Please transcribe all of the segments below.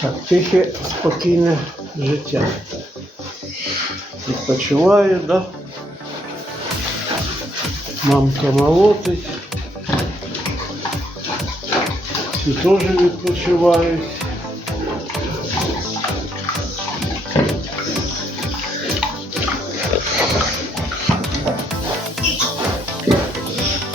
Так, тихе, спокійне життя. Відпочиваю, да? Мамка молотить. Всі теж відпочивають.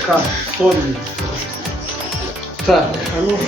Така сонні. Так, а ну,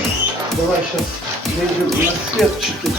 давай сейчас выйдем на свет чуть-чуть.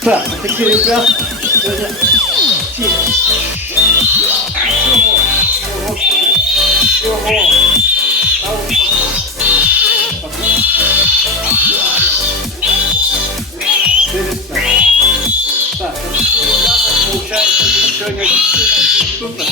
Так, вот такие ребята сегодня... Тихо. Чего? Господи. Чего? А вот Перестань. Так, вот такие ребята, получается, сегодня... Супер.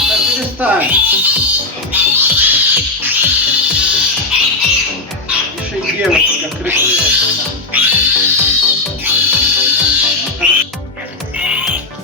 Так, перестань. Еще девочка красивая.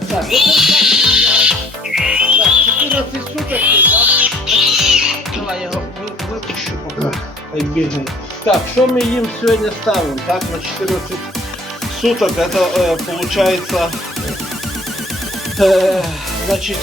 Так, вот так. Так, 14 суток, да? Давай я його ви- випущу поки. Хай бігає. Так, що ми їм сьогодні ставимо? Так, на 14 суток это э, получается э, значит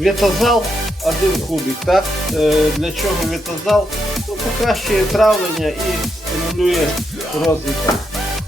Вітозал один кубик, так? Е, Для чого вітозал? Ну, покращує травлення і стимулює розвиток.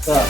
Так.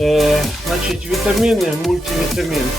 Е, значить, вітаміни, мультивітамін.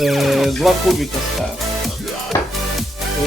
Е, два кубика ставимо.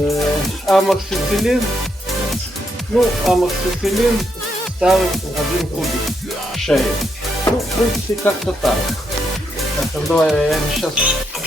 Е, амоксицилін. Ну, амоксицилін ставимо один кубик шею. Ну, в принципе, как-то так. Так, ну давай я сейчас... Так,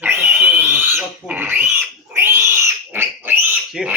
это что? Два кубика. Тихо.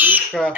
Тихо.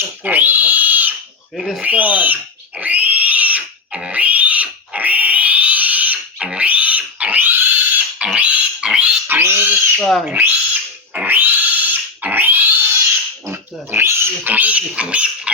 Такое, а? Перестань. Перестань. Так, тихо, тихо.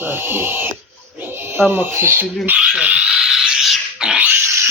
Так, и амоксициллин.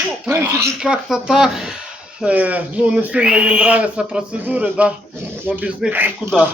Ну, в принципе, как-то так. Э, ну, не сильно им нравятся процедуры, да, но без них никуда.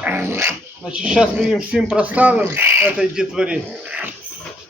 Значит, сейчас мы им всем проставим этой детвори.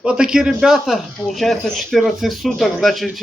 Вот такие ребята, получается 14 суток, значит,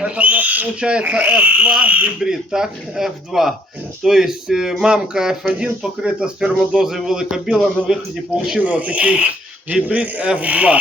Это у нас получается F2 гибрид, так? F2. То есть э, мамка F1 покрита спермодозою великобіла, на виході получила вот такий гібрид F2.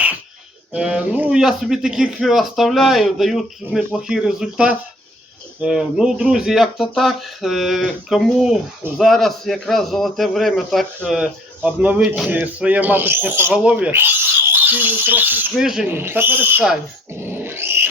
Е, ну, я собі таких оставляю, дають неплохий результат. Е, ну, друзі, як то так. Кому зараз якраз золоте время так обновити своє маточне поголов'я, ціни трохи знижені, та перестань.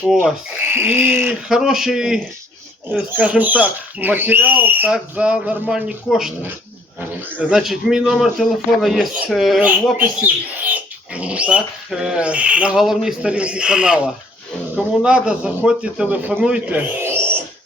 Ось. І хороший, е, скажімо так, матеріал так, за нормальні кошти. Значить, мій номер телефона є е, в описі. Так, е, на головній сторінці каналу. Кому треба, заходьте, телефонуйте.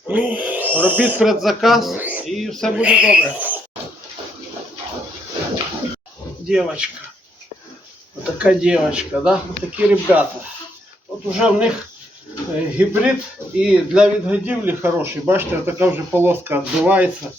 Ну, робіть предзаказ і все буде добре. Девочка. Вот такая девочка, да? Вот такие ребята. Вот уже в них е, гібрид і для відгодівлі хороший. Бачите, така вже полоска відбивається.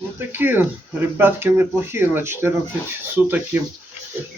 Ну такі ребятки неплохі на 14 суток їм.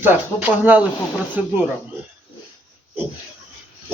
Так, ну погнали по процедурам.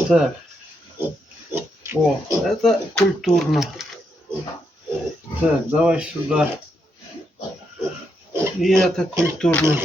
Так. О, это культурно. Так, давай сюда. И это культурно.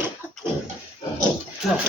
Так.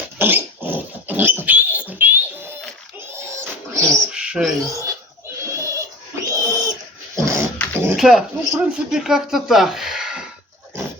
Так, шею. Так, ну, в принципе, как-то так.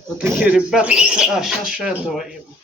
Вот такие ребята. А, сейчас же этого им.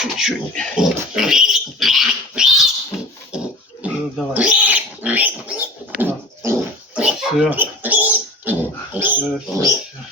Чуть-чуть. Ну, давай. Все. Все, все, все.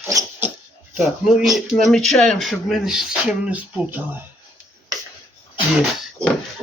Так, ну и намечаем, чтобы мы с чем не спутали. Есть.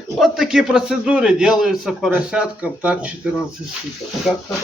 Вот такие процедуры делаются поросяткам, так 14 суток. Как-то.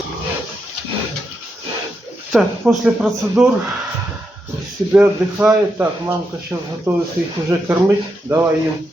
Так, после процедур себе отдыхает. Так, мамка сейчас готовится их уже кормить. Давай им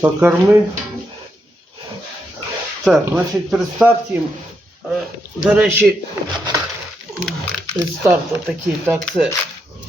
покорми. Так, значить, представте їм, е, до речі, предстарт отакий, так, це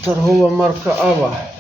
торгова марка Ава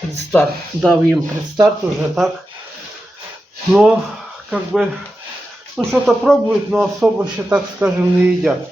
Предстарт. Дав їм предстарт уже, так. Но, как бы, ну, что-то пробуют, но особо еще, так скажем, не едят.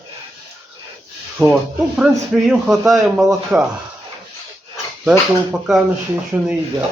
Вот. Ну, в принципе, им хватает молока. Поэтому пока они еще ничего не едят.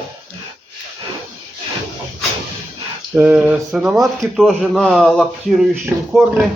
Э, свиноматки тоже на лактирующем корме.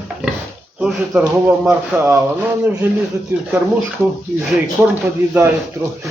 Тоже торгова марка Ава. Ну, вони вже лізуть і в кормушку, і вже і корм під'їдають трохи.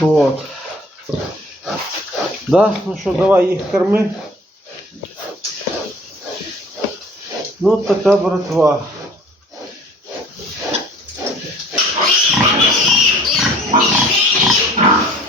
Вот. Да, ну що, давай їх корми. Ну, от така братва.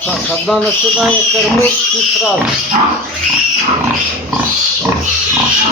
Так, одна начинает кормить и сразу.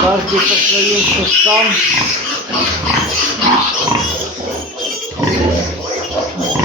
Каждый по своим кускам.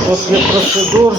После процедур.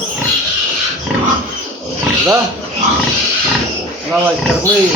Да? Давай, корми их.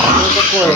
Что такое?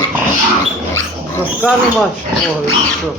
Сосками мать? О, что?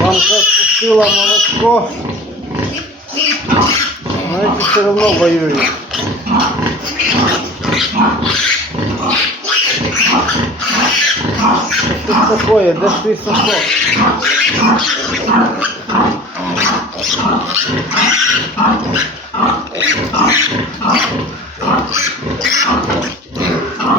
Мамка спустила молочко. Но эти все равно воюют. Что такое? Да ты сосок.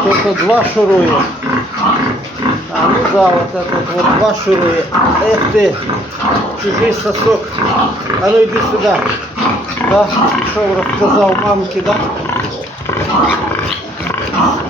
Кто-то два шурует. А ну да, вот этот вот два шурует. Эх ты, чужий сосок. А ну иди сюда. Да, что рассказал мамке, да?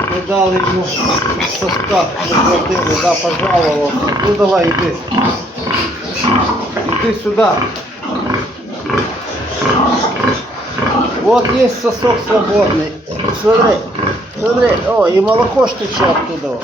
Не дал ему соска, заплатили, да, пожаловался. Ну давай, иди. Иди сюда. Вот есть сосок свободный. Смотри, смотри. О, и молоко ж течет оттуда.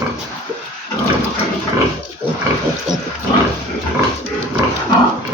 Ну,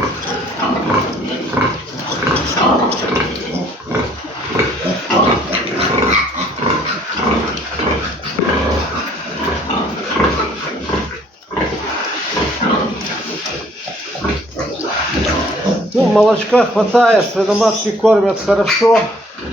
молочка хватает, свиноматки кормят хорошо,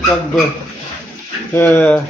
как бы э,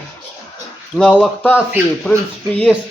на лактации, в принципе, есть,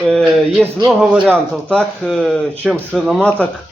э, есть много вариантов, так, э, чем свиноматок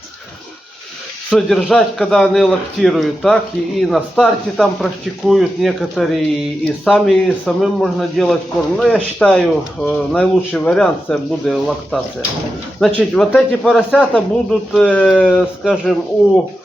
содержать, когда они лактируют, так, и, и на старте там практикуют некоторые, и, и сами, самим можно делать корм. Но я считаю, э, наилучший вариант это будет лактация. Значит, вот эти поросята будут, э, скажем, у Е,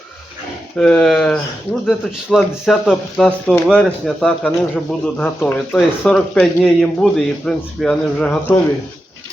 ну, где-то числа 10-15 вересня, так, вони вже будуть готові. Тобто 45 днів їм буде і, в принципі, вони вже готові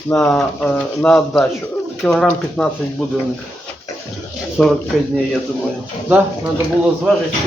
на, е, на отдачу. Кілограм 15 буде у них. 45 днів, я думаю. Да? Треба було зважити.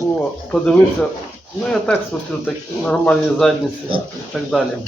О, подивитися. Ну, я так смотрю, так, нормальні задниці і так далі.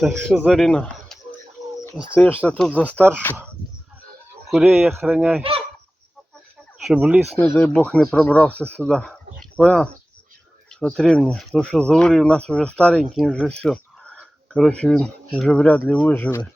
Так, що, Зарина? Остаєшся тут за старшу. Курей охраняй, щоб ліс, не дай Бог, не пробрався сюди. Понял? Смотри мне, потому що Заурій у нас вже старенький, вже все. Короче, він вже вряд ли виживе.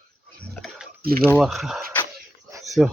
Бідолаха. Все.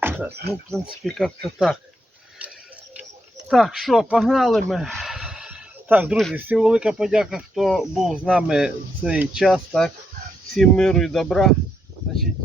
Так, ну, в принципі, как-то так. Так, що, погнали ми. Так, друзі, всім велика подяка, хто був з нами в цей час. Так, всім миру і добра. Значить,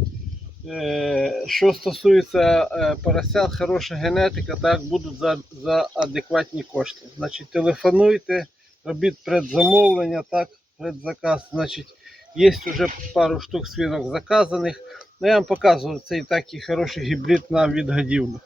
е, що стосується е, поросят, хороша генетика, так, будуть за, за адекватні кошти. Значить, телефонуйте, робіть предзамовлення, так, предзаказ. Значить, є вже пару штук свинок заказаних. Ну, я вам показую цей такий хороший гібрид на відгодівлю.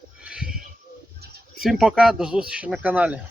Всім пока, до зустрічі на каналі.